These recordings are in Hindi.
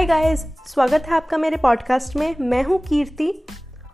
हाय गाइस स्वागत है आपका मेरे पॉडकास्ट में। मैं हूँ कीर्ति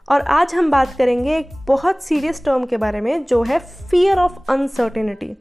और आज हम बात करेंगे एक बहुत सीरियस टर्म के बारे में, जो है फियर ऑफ़ अनसर्टेनिटी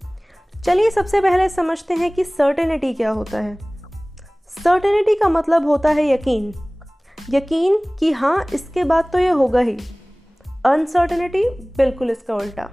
चलिए सबसे पहले समझते हैं कि सर्टेनिटी क्या होता है। सर्टेनिटी का मतलब होता है यकीन। यकीन कि हाँ इसके बाद तो ये होगा ही। अनसर्टेनिटी बिल्कुल इसका उल्टा।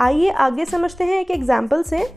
आइए आगे समझते हैं एक एग्ज़ाम्पल से।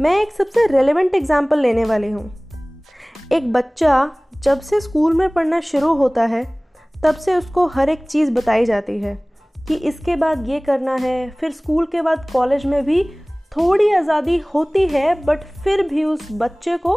मैं एक सबसे रेलेवेंट एग्ज़ाम्पल लेने वाली हूँ। एक बच्चा जब से स्कूल में पढ़ना शुरू होता है, तब से उसको हर एक चीज़ बताई जाती है कि इसके बाद ये करना है, फिर स्कूल के बाद कॉलेज में भी थोड़ी आज़ादी होती है, बट फिर भी उस बच्चे को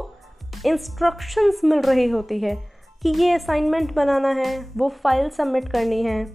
इंस्ट्रक्शंस मिल रही होती है कि ये असाइनमेंट बनाना है, वो फ़ाइल सबमिट करनी है,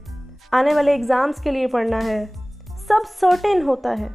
आने वाले एग्ज़ाम्स के लिए पढ़ना है। सब सर्टेन होता है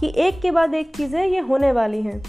कि एक के बाद एक चीज़ें ये होने वाली हैं।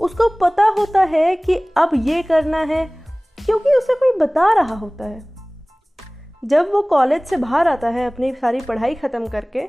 उसको पता होता है कि अब ये करना है, क्योंकि उसे कोई बता रहा होता है। जब वो कॉलेज से बाहर आता है, अपनी सारी पढ़ाई ख़त्म करके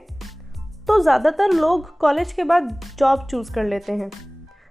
तो ज़्यादातर लोग कॉलेज के बाद जॉब चूज़ कर लेते हैं,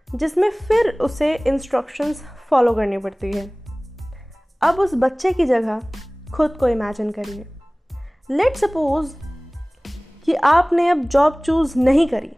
जिसमें फिर उसे इंस्ट्रक्शंस फॉलो करनी पड़ती है। अब उस बच्चे की जगह खुद को इमेजिन करिए। लेट सपोज़ कि आपने अब जॉब चूज़ नहीं करी,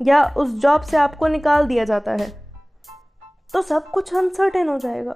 या उस जॉब से आपको निकाल दिया जाता है। तो सब कुछ अनसर्टेन हो जाएगा।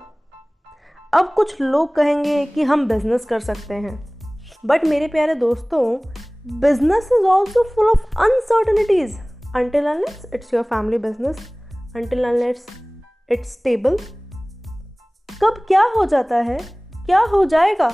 अब कुछ लोग कहेंगे कि हम बिज़नेस कर सकते हैं। बट मेरे प्यारे दोस्तों business is also full of uncertainties until unless it's your family business, until unless it's stable, कब क्या हो जाता है, क्या हो जाएगा,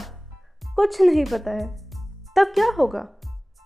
कुछ नहीं पता है। तब क्या होगा?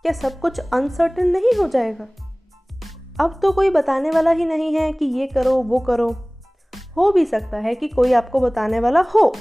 क्या सब कुछ अनसर्टन नहीं हो जाएगा? अब तो कोई बताने वाला ही नहीं है कि ये करो, वो करो। हो भी सकता है कि कोई आपको बताने वाला हो,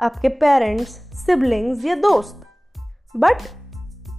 आपके पेरेंट्स सिबलिंग्स या दोस्त। बट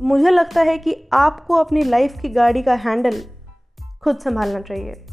मुझे लगता है कि आपको अपनी लाइफ की गाड़ी का हैंडल खुद संभालना चाहिए।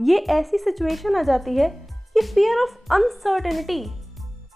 ये ऐसी सिचुएशन आ जाती है कि फियर ऑफ़ अनसर्टेनिटी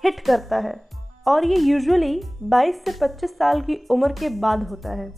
हिट करता है और ये यूजुअली 22 से 25 साल की उम्र के बाद होता है।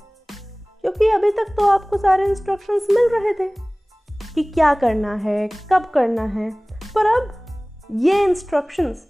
क्योंकि अभी तक तो आपको सारे इंस्ट्रक्शंस मिल रहे थे कि क्या करना है, कब करना है पर अब ये इंस्ट्रक्शंस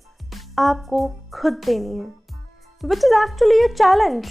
आपको खुद देनी है which is actually a challenge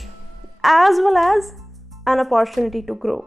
as well as an opportunity to grow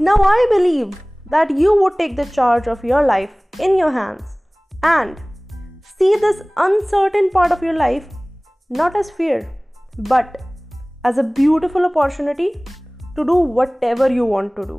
now I believe that you would take the charge of your life in your hands and see this uncertain part of your life not as fear but as a beautiful opportunity to do whatever you want to do